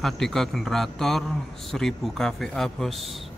ADK generator 1000 kVA bos.